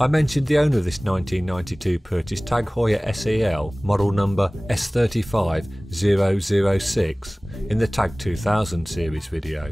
I mentioned the owner of this 1992 purchase, Tag Heuer SEL model number S35006 in the Tag 2000 series video. My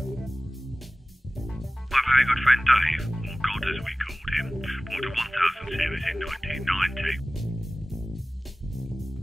very good friend Dave, or God as we called him, bought a 1000 series in 1990.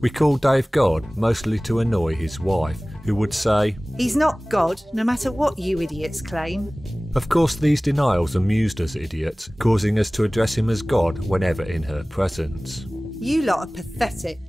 We called Dave God mostly to annoy his wife, who would say, He's not God, no matter what you idiots claim. Of course, these denials amused us idiots, causing us to address him as God whenever in her presence. You lot are pathetic.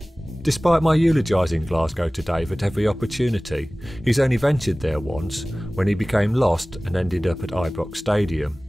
Despite my eulogising Glasgow to Dave at every opportunity, he's only ventured there once when he became lost and ended up at Ibrox Stadium.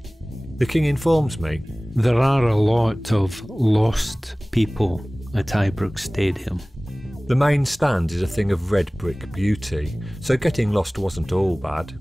The King informs me There are a lot of lost people at Ibrox Stadium. The main stand is a thing of red brick beauty, so getting lost wasn't all bad.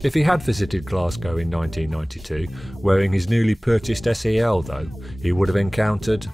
If he had visited Glasgow in 1992 wearing his newly purchased SEL though, he would have encountered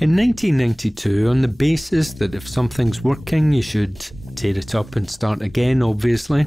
In 1992, on the basis that if something's working, you should tear it up and start again, obviously,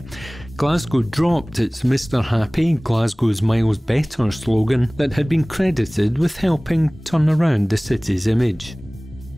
Glasgow dropped its Mr. Happy, Glasgow's Miles Better slogan that had been credited with helping turn around the city's image.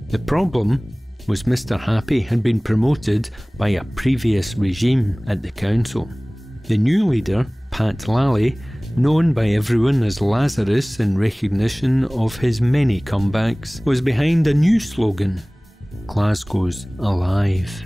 The problem was Mr. Happy had been promoted by a previous regime at the council. The new leader, Pat Lally, known by everyone as Lazarus in recognition of his many comebacks, was behind a new slogan Glasgow's alive.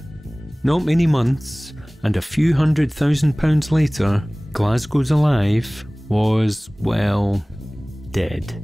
Not many months, and a few hundred thousand pounds later, Glasgow's alive was, well, dead.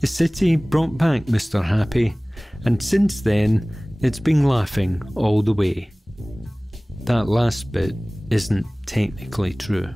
The city brought back Mr. Happy, and since then, it's been laughing all the way. That last bit isn't technically true.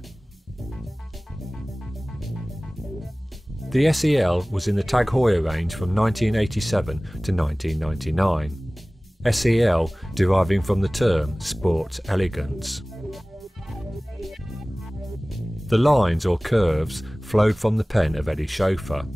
The SEL was in the Tag Heuer range from 1987 to 1999. SEL deriving from the term sports elegance. The lines or curves flowed from the pen of Eddie Schopfer,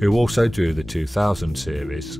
who also drew the 2000 series.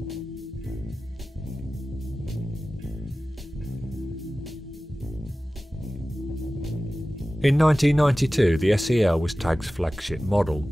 In 1992, the SEL was Tag's flagship model,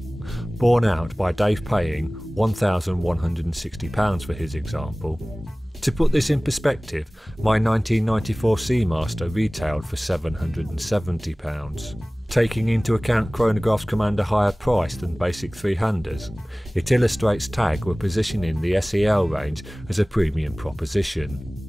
borne out by Dave paying £1,160 for his example. To put this in perspective, my 1994 Seamaster retailed for £770. Taking into account Chronograph's command a higher price than basic three-handers, it illustrates Tag were positioning the SEL range as a premium proposition.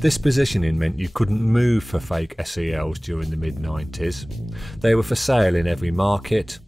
This positioning meant you couldn't move for fake SELs during the mid 90s. They were for sale in every market,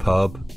pub,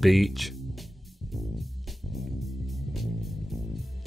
beach.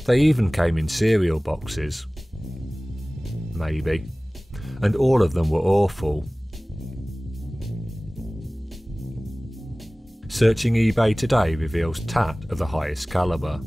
They even came in cereal boxes. Maybe. And all of them were awful. Searching eBay today reveals tat of the highest calibre.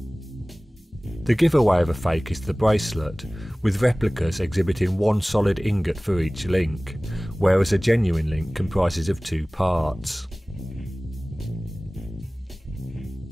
The giveaway of a fake is the bracelet, with replicas exhibiting one solid ingot for each link, whereas a genuine link comprises of two parts.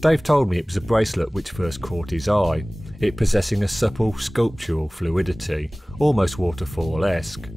Dave told me it was a bracelet which first caught his eye, it possessing a supple sculptural fluidity, almost waterfall-esque,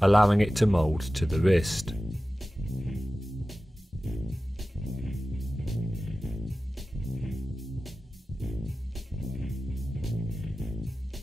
allowing it to mould to the wrist.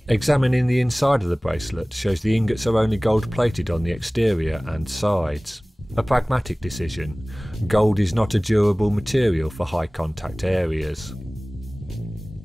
Examining the inside of the bracelet shows the ingots are only gold plated on the exterior and sides. A pragmatic decision. Gold is not a durable material for high contact areas.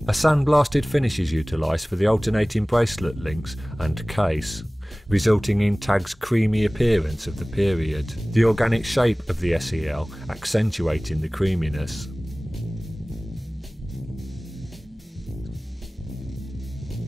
A sandblasted finish is utilised for the alternating bracelet links and case, resulting in Tag's creamy appearance of the period, the organic shape of the SEL accentuating the creaminess.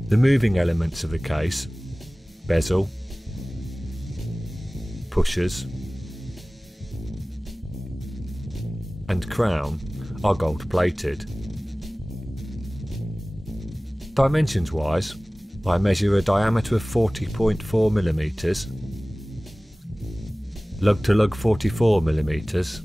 The moving elements of the case bezel, pushers, and crown are gold plated. Dimensions wise, I measure a diameter of 40.4 millimeters, lug to lug 44 millimeters,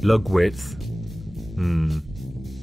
lug width, hmm,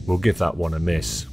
we'll give that one a miss.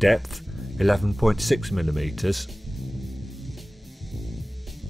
Depth 11.6 millimeters,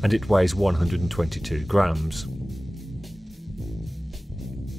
and it weighs 122 grams.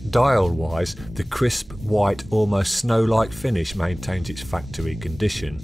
Dial wise, the crisp, white, almost snow like finish maintains its factory condition.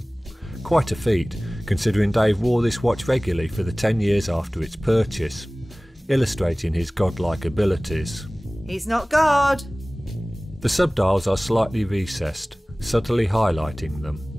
Quite a feat, considering Dave wore this watch regularly for the 10 years after its purchase, illustrating his godlike abilities. He's not God. The subdials are slightly recessed, subtly highlighting them.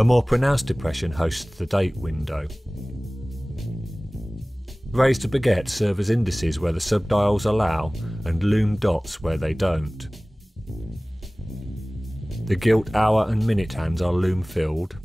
A more pronounced depression hosts the date window. Raised baguettes serve as indices where the subdials allow and loom dots where they don't. The gilt hour and minute hands are loom filled.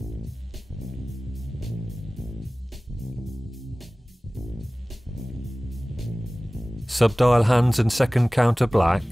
Subdial hands and second counter black.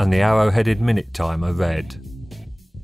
And the arrow-headed minute timer red.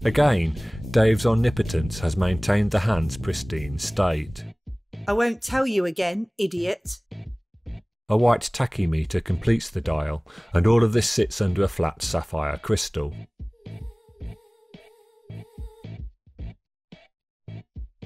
Again, Dave's omnipotence has maintained the hand's pristine state. I won't tell you again, idiot. A white tachymeter completes the dial, and all of this sits under a flat sapphire crystal.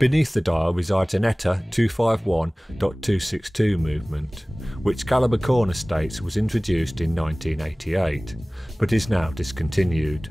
Beneath the dial resides an ETA 251.262 movement, which Calibre Corner states was introduced in 1988, but is now discontinued.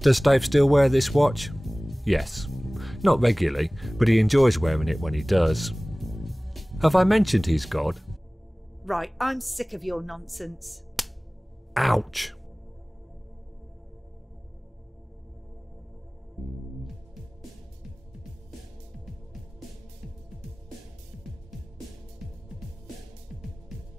Does Dave still wear this watch? Yes. Not regularly, but he enjoys wearing it when he does. Have I mentioned he's God? Right, I'm sick of your nonsense. Ouch!